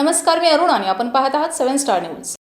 नमस्कार मी अरुण आणि आपण पाहत आहात सेव्हन स्टार न्यूज.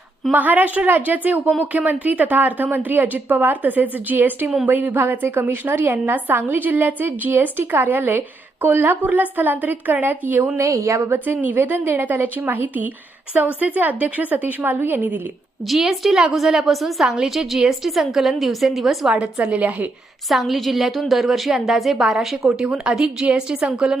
महाराष्ट्र राज्याचे उपमुख्यमंत्री तथा अर्थमंत्री अजित पवार तसेच जीएसटी मुंबई विभागाचे कमिशनर यांना सांगली जिल्ह्याचे जीएसटी कार्यालय कोल्हापूरला स्थलांतरित करण्यात येऊ नये याबाबतचे निवेदन देण्यात आल्याची माहिती संस्थेचे अध्यक्ष सतीश मालू यांनी दिली. जीएसटी लागू झाल्यापासून सांगलीचे जीएसटी संकलन दिवसेंदिवस वाढत चाललेले आहे. सांगली जिल्ह्यातून दरवर्षी अंदाजे बाराशे कोटीहून अधिक जीएसटी संकलन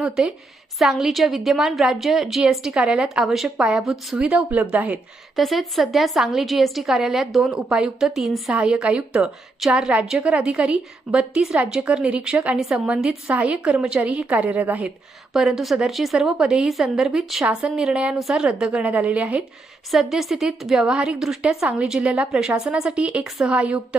होते. सांगलीच्या विद्यमान राज्य जीएसटी कार्यालयात आवश्यक पायाभूत सुविधा उपलब्ध आहेत. तसेच सध्या सांगली जीएसटी कार्यालयात दोन उपायुक्त तीन सहाय्यक आयुक्त चार राज्यकर अधिकारी बत्तीस राज्यकर निरीक्षक आणि संबंधित सहाय्यक कर्मचारी हे कार्यरत आहेत. परंतु सदरची सर्व पदेही संदर्भित शासन निर्णयानुसार रद्द करण्यात आलेली आहेत. सद्यस्थितीत व्यावहारिकदृष्ट्या सांगली जिल्ह्याला प्रशासनासाठी एक सहआयुक्त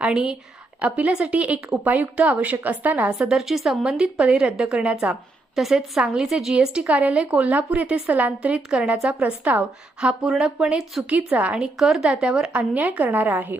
आणि अपिलासाठी एक उपायुक्त आवश्यक असताना सदरची संबंधित पदे रद्द करण्याचा तसेच सांगलीचे जीएसटी कार्यालय कोल्हापूर येथे स्थलांतरित करण्याचा प्रस्ताव हा पूर्णपणे चुकीचा आणि करदात्यावर अन्याय करणारा आहे.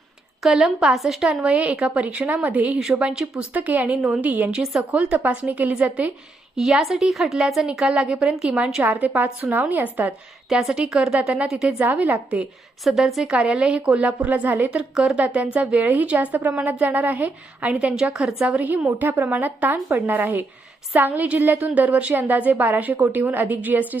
कलम पासष्ट अन्वये एका परीक्षणामध्ये हिशोबांची पुस्तके आणि नोंदी यांची सखोल तपासणी केली जाते. यासाठी खटल्याचा निकाल लागेपर्यंत किमान चार ते पाच सुनावणी असतात. त्यासाठी करदात्यांना तिथे जावे लागते. सदरचे कार्यालय हे कोल्हापूरला झाले तर करदात्यांचा वेळही जास्त प्रमाणात जाणार आहे आणि त्यांच्या खर्चावरही मोठ्या प्रमाणात ताण पडणार आहे. सांगली जिल्ह्यातून दरवर्षी अंदाजे बाराशे कोटीहून अधिक जीएसटी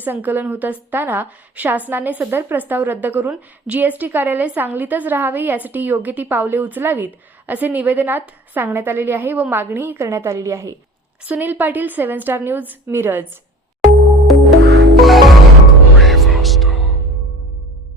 संकलन होत असताना शासनाने सदर प्रस्ताव रद्द करून जीएसटी कार्यालय सांगलीतच राहावे यासाठी योग्य ती पावले उचलावीत असे निवेदनात सांगण्यात आलेले आहे व मागणीही करण्यात आलेली आहे. Sunil Patil seven star news Miraj.